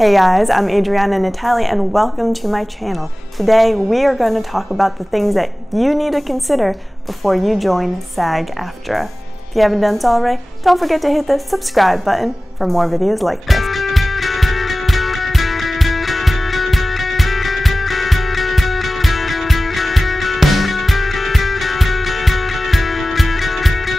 Hey guys, I'm Adriana Natale and welcome to my channel. Today we are going to talk about the things that you need to consider before you join SAG-AFTRA. If you haven't done so already, don't forget to hit the subscribe button for more videos like this.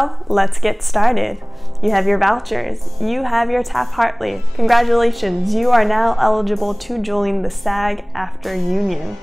So let's get started. You have your vouchers. You have your Taft-Hartley. Congratulations, you are now eligible to join the SAG after union.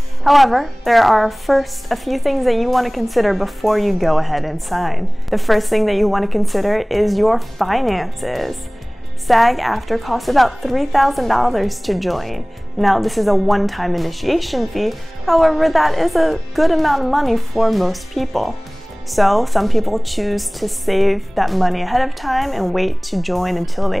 However, there are first a few things that you want to consider before you go ahead and sign. The first thing that you want to consider is your finances. SAG-AFTRA costs about $3,000 to join. Now, this is a one-time initiation fee, however, that is a good amount of money for most people. So some people choose to save that money ahead of time and wait to join until they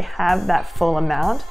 have that full amount.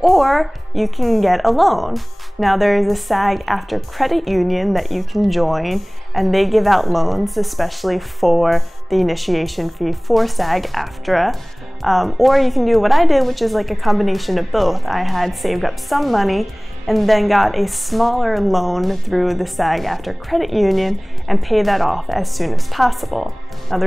Or you can get a loan. Now there is a SAG-AFTRA credit union that you can join and they give out loans especially for the initiation fee for SAG-AFTRA. Um, or you can do what I did which is like a combination of both. I had saved up some money and then got a smaller loan through the SAG-AFTRA credit union and pay that off as soon as possible. Now the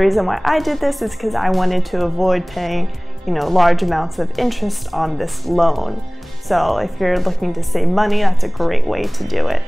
reason why I did this is because I wanted to avoid paying you know, large amounts of interest on this loan. So if you're looking to save money, that's a great way to do it.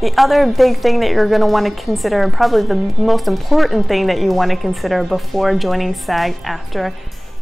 The other big thing that you're going to want to consider, probably the most important thing that you want to consider before joining SAG-AFTRA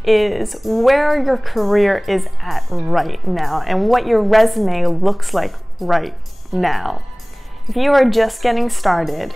is where your career is at right now and what your resume looks like right now. If you are just getting started,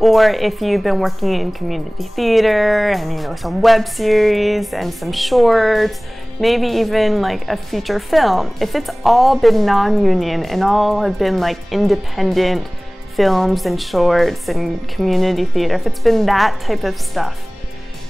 or if you've been working in community theater and you know some web series and some shorts, maybe even like a feature film, if it's all been non-union and all have been like independent films and shorts and community theater, if it's been that type of stuff,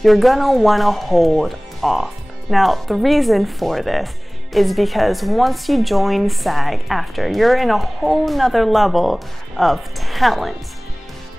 you're gonna wanna hold off. Now, the reason for this is because once you join SAG-AFTRA, you're in a whole nother level of talent.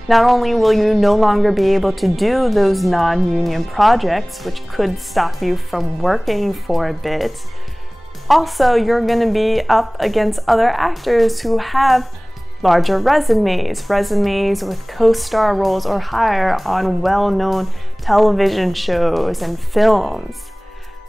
Not only will you no longer be able to do those non-union projects, which could stop you from working for a bit, also you're going to be up against other actors who have larger resumes, resumes with co-star roles or higher on well-known television shows and films.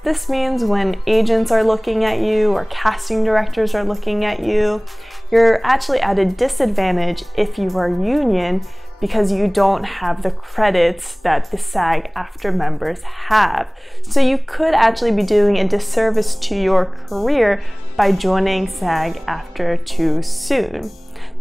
This means when agents are looking at you or casting directors are looking at you, you're actually at a disadvantage if you are union because you don't have the credits that the SAG-AFTRA members have. So you could actually be doing a disservice to your career by joining SAG-AFTRA too soon.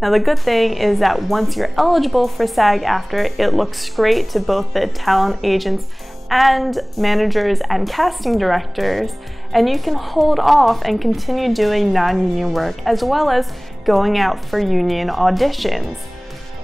Now the good thing is that once you're eligible for SAG-AFTRA, it looks great to both the talent agents and managers and casting directors, and you can hold off and continue doing non-union work as well as going out for union auditions.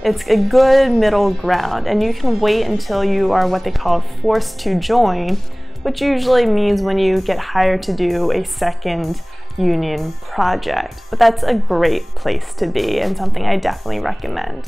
It's a good middle ground, and you can wait until you are what they call forced to join, which usually means when you get hired to do a second union project. But that's a great place to be and something I definitely recommend.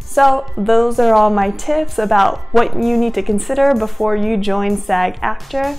So those are all my tips about what you need to consider before you join SAG-AFTRA.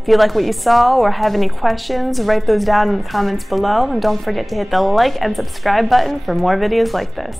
If you like what you saw or have any questions, write those down in the comments below and don't forget to hit the like and subscribe button for more videos like this.